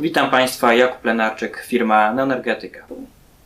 Witam Państwa, Jakub Lenarczyk, firma Neoenergetyka.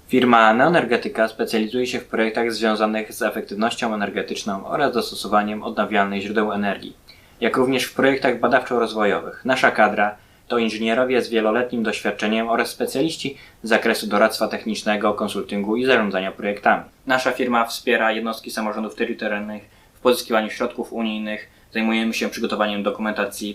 Firma Neoenergetyka specjalizuje się w projektach związanych z efektywnością energetyczną oraz dostosowaniem odnawialnych źródeł energii, jak również w projektach badawczo-rozwojowych. Nasza kadra to inżynierowie z wieloletnim doświadczeniem oraz specjaliści z zakresu doradztwa technicznego, konsultingu i zarządzania projektami. Nasza firma wspiera jednostki samorządów terytorialnych w pozyskiwaniu środków unijnych, zajmujemy się przygotowaniem dokumentacji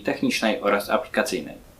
technicznej oraz aplikacyjnej.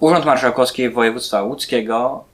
Urząd Marszałkowski Województwa Łódzkiego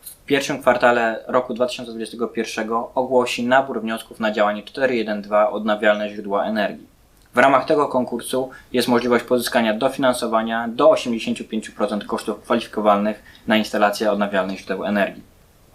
w pierwszym kwartale roku 2021 ogłosi nabór wniosków na działanie 412 odnawialne źródła energii. W ramach tego konkursu jest możliwość pozyskania dofinansowania do 85% kosztów kwalifikowalnych na instalacje odnawialnych źródeł energii.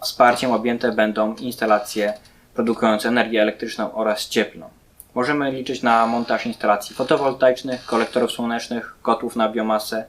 Wsparciem objęte będą instalacje produkujące energię elektryczną oraz cieplną. Możemy liczyć na montaż instalacji fotowoltaicznych, kolektorów słonecznych, kotłów na biomasę,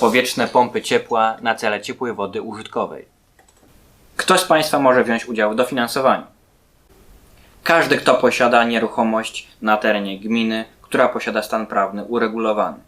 powietrzne pompy ciepła na cele ciepłej wody użytkowej. Kto z Państwa może wziąć udział w dofinansowaniu? Każdy, kto posiada nieruchomość na terenie gminy, która posiada stan prawny uregulowany.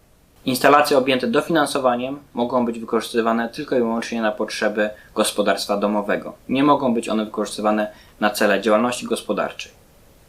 Instalacje objęte dofinansowaniem mogą być wykorzystywane tylko i wyłącznie na potrzeby gospodarstwa domowego. Nie mogą być one wykorzystywane na cele działalności gospodarczej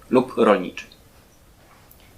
lub rolniczej.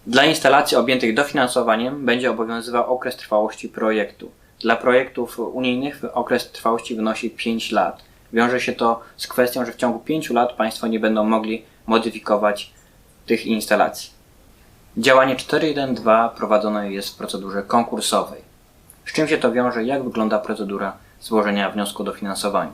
Dla instalacji objętych dofinansowaniem będzie obowiązywał okres trwałości projektu. Dla projektów unijnych okres trwałości wynosi 5 lat. Wiąże się to z kwestią, że w ciągu 5 lat Państwo nie będą mogli modyfikować tych instalacji. Działanie 4.1.2 prowadzone jest w procedurze konkursowej. Z czym się to wiąże? Jak wygląda procedura złożenia wniosku o dofinansowanie?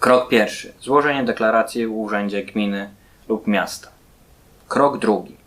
Krok pierwszy. Złożenie deklaracji w urzędzie gminy lub miasta. Krok drugi.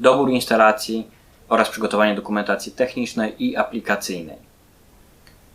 Dobór instalacji oraz przygotowanie dokumentacji technicznej i aplikacyjnej.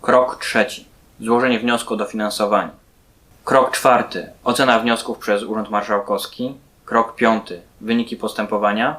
Krok trzeci. Złożenie wniosku o dofinansowanie. Krok czwarty. Ocena wniosków przez Urząd Marszałkowski. Krok piąty. Wyniki postępowania.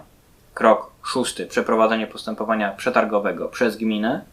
Krok szósty. Przeprowadzenie postępowania przetargowego przez gminę.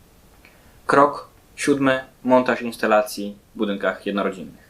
Krok siódmy. Montaż instalacji w budynkach jednorodzinnych.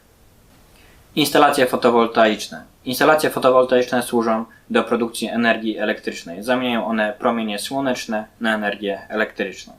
Instalacje fotowoltaiczne. Instalacje fotowoltaiczne służą do produkcji energii elektrycznej. Zamieniają one promienie słoneczne na energię elektryczną.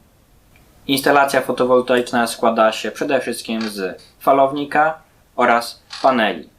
Instalacja fotowoltaiczna składa się przede wszystkim z falownika oraz paneli.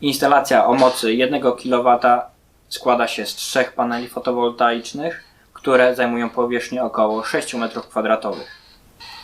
Instalacja o mocy 1 kW składa się z trzech paneli fotowoltaicznych, które zajmują powierzchnię około 6 m2.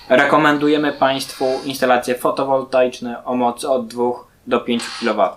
Rekomendujemy Państwu instalacje fotowoltaiczne o mocy od 2 do 5 kW.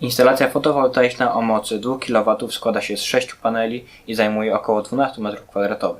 Instalacja fotowoltaiczna o mocy 2 kW składa się z 6 paneli i zajmuje około 12 m2.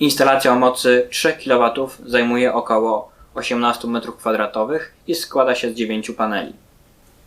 Instalacja o mocy 3 kW zajmuje około 18 m2 i składa się z 9 paneli.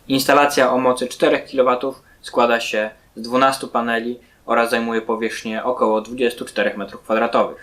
Instalacja o mocy 4 kW składa się z 12 paneli oraz zajmuje powierzchnię około 24 m2.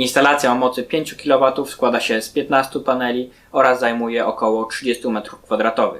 Instalacja o mocy 5 kW składa się z 15 paneli oraz zajmuje około 30 m2.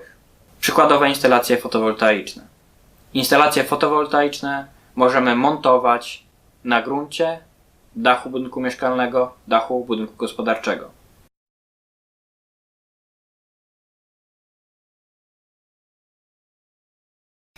Przykładowe instalacje fotowoltaiczne. Instalacje fotowoltaiczne możemy montować na gruncie, dachu budynku mieszkalnego, dachu budynku gospodarczego.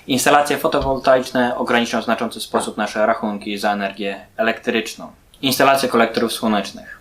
Instalacje fotowoltaiczne ograniczą w znaczący sposób nasze rachunki za energię elektryczną. Instalacje kolektorów słonecznych.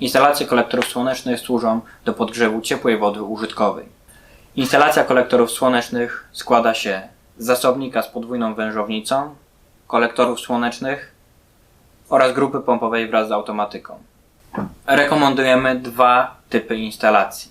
Instalacje kolektorów słonecznych służą do podgrzewu ciepłej wody użytkowej. Instalacja kolektorów słonecznych składa się z zasobnika z podwójną wężownicą, kolektorów słonecznych oraz grupy pompowej wraz z automatyką. Rekomendujemy dwa typy instalacji.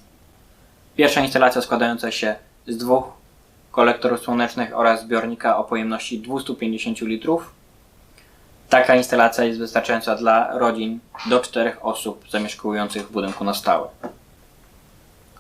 Pierwsza instalacja składająca się z dwóch kolektorów słonecznych oraz zbiornika o pojemności 250 litrów. Taka instalacja jest wystarczająca dla rodzin do 4 osób zamieszkujących w budynku na stałe.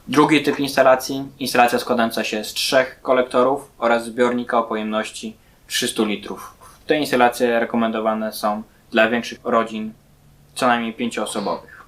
Drugi typ instalacji, instalacja składająca się z trzech kolektorów oraz zbiornika o pojemności 300 litrów. Te instalacje rekomendowane są dla większych rodzin, co najmniej 5-osobowych.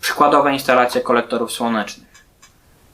Przykładowe instalacje kolektorów słonecznych.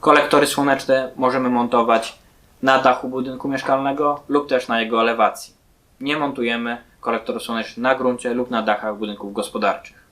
Kolektory słoneczne możemy montować na dachu budynku mieszkalnego lub też na jego elewacji. Nie montujemy kolektorów słonecznych na gruncie lub na dachach budynków gospodarczych.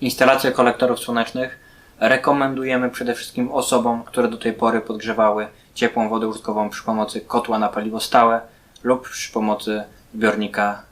Instalacje kolektorów słonecznych rekomendujemy przede wszystkim osobom, które do tej pory podgrzewały ciepłą wodę użytkową przy pomocy kotła na paliwo stałe lub przy pomocy zbiornika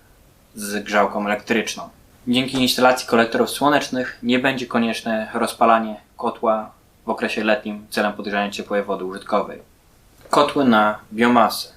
z grzałką elektryczną. Dzięki instalacji kolektorów słonecznych nie będzie konieczne rozpalanie kotła w okresie letnim celem podgrzania ciepłej wody użytkowej. Kotły na biomasę.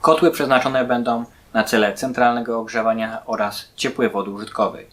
Kotły przeznaczone będą na cele centralnego ogrzewania oraz ciepłej wody użytkowej.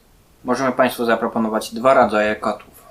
Możemy Państwu zaproponować dwa rodzaje kotłów.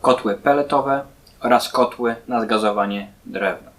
Kotły peletowe oraz kotły na zgazowanie drewna.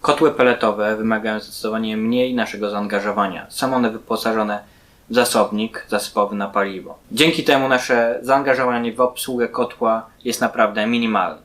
Kotły peletowe wymagają zdecydowanie mniej naszego zaangażowania. Są one wyposażone w zasobnik zasypowy na paliwo. Dzięki temu nasze zaangażowanie w obsługę kotła jest naprawdę minimalne.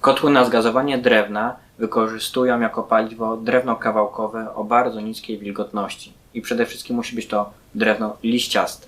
Kotły na zgazowanie drewna wykorzystują jako paliwo drewno kawałkowe o bardzo niskiej wilgotności i przede wszystkim musi być to drewno liściaste.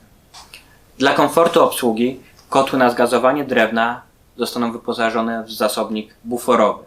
Dla komfortu obsługi kotły na zgazowanie drewna zostaną wyposażone w zasobnik buforowy.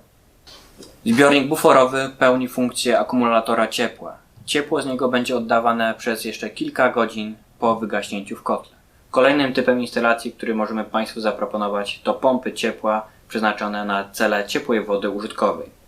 Zbiornik buforowy pełni funkcję akumulatora ciepła. Ciepło z niego będzie oddawane przez jeszcze kilka godzin po wygaśnięciu w kotle. Kolejnym typem instalacji, który możemy Państwu zaproponować, to pompy ciepła przeznaczone na cele ciepłej wody użytkowej.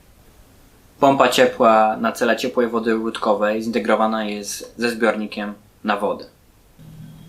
Pompa ciepła na cele ciepłej wody użytkowej zintegrowana jest ze zbiornikiem na wodę.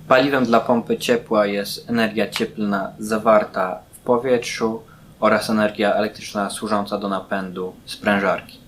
Paliwem dla pompy ciepła jest energia cieplna zawarta w powietrzu oraz energia elektryczna służąca do napędu sprężarki.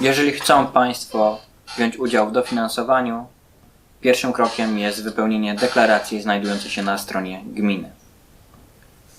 Jeżeli chcą Państwo wziąć udział w dofinansowaniu, pierwszym krokiem jest wypełnienie deklaracji znajdującej się na stronie gminy.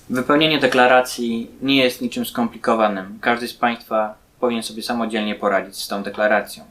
Wypełnienie deklaracji nie jest niczym skomplikowanym. Każdy z Państwa powinien sobie samodzielnie poradzić z tą deklaracją.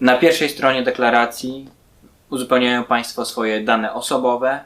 Na pierwszej stronie deklaracji uzupełniają Państwo swoje dane osobowe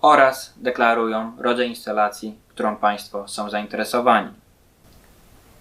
oraz deklarują rodzaj instalacji, którą Państwo są zainteresowani.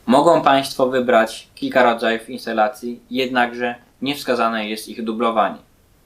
Mogą Państwo wybrać kilka rodzajów instalacji, jednakże nie wskazane jest ich dublowanie.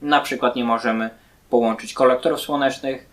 Na przykład nie możemy połączyć kolektorów słonecznych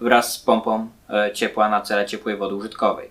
wraz z pompą e, ciepła na cele ciepłej wody użytkowej.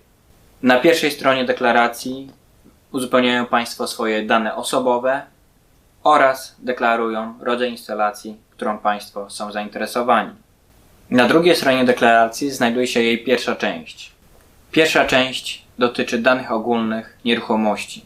Na pierwszej stronie deklaracji uzupełniają Państwo swoje dane osobowe oraz deklarują rodzaj instalacji, którą Państwo są zainteresowani. Na drugiej stronie deklaracji znajduje się jej pierwsza część. Pierwsza część dotyczy danych ogólnych nieruchomości.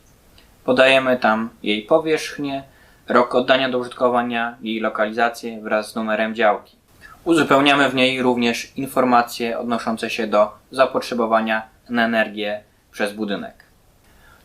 Podajemy tam jej powierzchnię, rok oddania do użytkowania, jej lokalizację wraz z numerem działki. Uzupełniamy w niej również informacje odnoszące się do zapotrzebowania na energię przez budynek.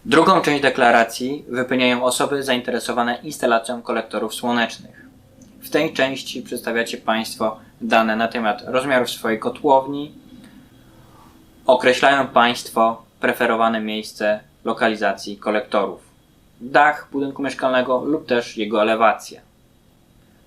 Drugą część deklaracji wypełniają osoby zainteresowane instalacją kolektorów słonecznych. W tej części przedstawiacie Państwo dane na temat rozmiarów swojej kotłowni. Określają Państwo preferowane miejsce lokalizacji kolektorów. Dach budynku mieszkalnego lub też jego elewację.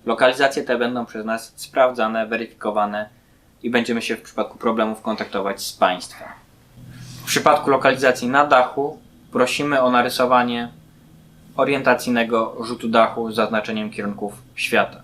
Lokalizacje te będą przez nas sprawdzane, weryfikowane i będziemy się w przypadku problemów kontaktować z Państwem. W przypadku lokalizacji na dachu prosimy o narysowanie orientacyjnego rzutu dachu z zaznaczeniem kierunków świata.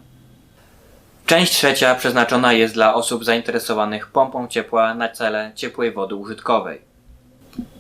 Część trzecia przeznaczona jest dla osób zainteresowanych pompą ciepła na cele ciepłej wody użytkowej.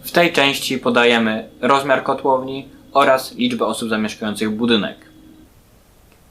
W tej części podajemy rozmiar kotłowni oraz liczbę osób zamieszkujących budynek.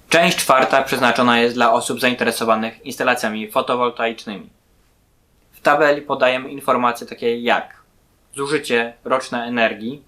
Część czwarta przeznaczona jest dla osób zainteresowanych instalacjami fotowoltaicznymi. W tabeli podajemy informacje takie jak zużycie roczne energii,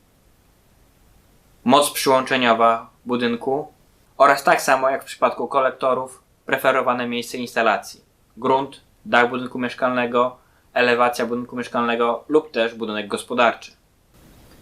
moc przyłączeniowa budynku oraz tak samo jak w przypadku kolektorów preferowane miejsce instalacji grunt, dach budynku mieszkalnego, elewacja budynku mieszkalnego lub też budynek gospodarczy.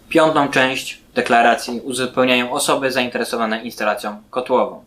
Piątą część deklaracji uzupełniają osoby zainteresowane instalacją kotłową.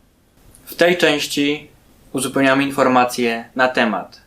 W tej części uzupełniamy informacje na temat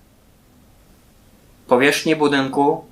powierzchni budynku,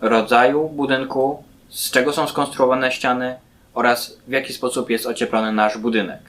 rodzaju budynku, z czego są skonstruowane ściany oraz w jaki sposób jest ocieplony nasz budynek.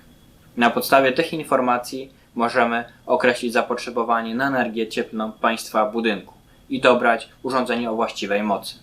Na podstawie tych informacji możemy określić zapotrzebowanie na energię cieplną państwa budynku i dobrać urządzenie o właściwej mocy.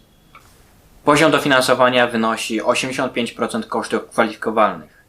Poziom dofinansowania wynosi 85% kosztów kwalifikowalnych.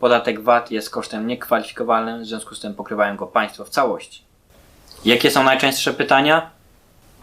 Podatek VAT jest kosztem niekwalifikowalnym, w związku z tym pokrywają go państwo w całości. Jakie są najczęstsze pytania?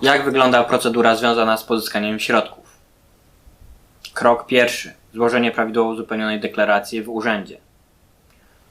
Jak wygląda procedura związana z pozyskaniem środków? Krok pierwszy. Złożenie prawidłowo uzupełnionej deklaracji w urzędzie.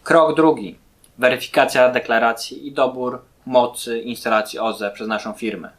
Krok drugi. Weryfikacja deklaracji i dobór mocy instalacji OZE przez naszą firmę.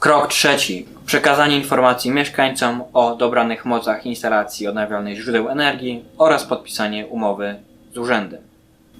Krok trzeci. Przekazanie informacji mieszkańcom o dobranych mocach instalacji odnawialnych źródeł energii oraz podpisanie umowy z urzędem.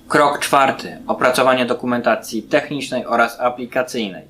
Krok czwarty. Opracowanie dokumentacji technicznej oraz aplikacyjnej.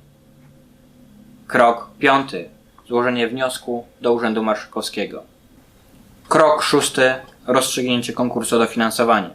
Krok piąty. Złożenie wniosku do Urzędu Marszałkowskiego. Krok szósty. Rozstrzygnięcie konkursu o dofinansowanie.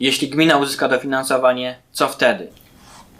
Jeśli gmina uzyska dofinansowanie, co wtedy?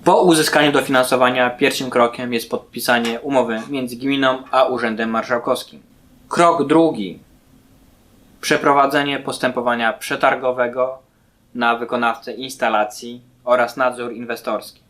Po uzyskaniu dofinansowania pierwszym krokiem jest podpisanie umowy między gminą a Urzędem Marszałkowskim. Krok drugi. Przeprowadzenie postępowania przetargowego na wykonawcę instalacji oraz nadzór inwestorski.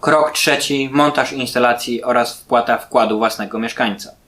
Krok trzeci. Montaż instalacji oraz wpłata wkładu własnego mieszkańca.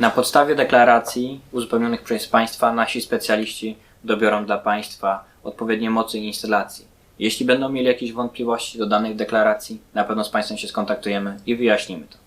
Na podstawie deklaracji uzupełnionych przez Państwa nasi specjaliści dobiorą dla Państwa odpowiednie mocy instalacji. Jeśli będą mieli jakieś wątpliwości do danych deklaracji, na pewno z Państwem się skontaktujemy i wyjaśnimy to.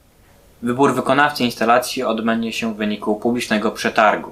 Wybór wykonawcy instalacji odbędzie się w wyniku publicznego przetargu.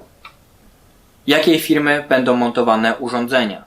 Jakiej firmy będą montowane urządzenia?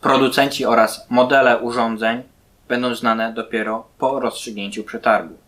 Producenci oraz modele urządzeń będą znane dopiero po rozstrzygnięciu przetargu.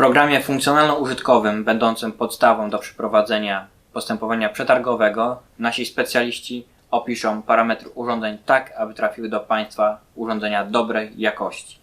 Programie funkcjonalno-użytkowym, będącym podstawą do przeprowadzenia postępowania przetargowego, nasi specjaliści opiszą parametry urządzeń tak, aby trafiły do Państwa urządzenia dobrej jakości.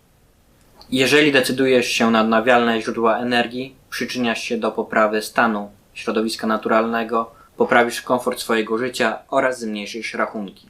Jeżeli decydujesz się na odnawialne źródła energii, przyczyniasz się do poprawy stanu środowiska naturalnego, poprawisz komfort swojego życia oraz zmniejszysz rachunki.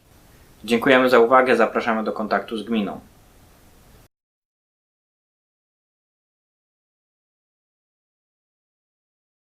Dziękujemy za uwagę, zapraszamy do kontaktu z gminą.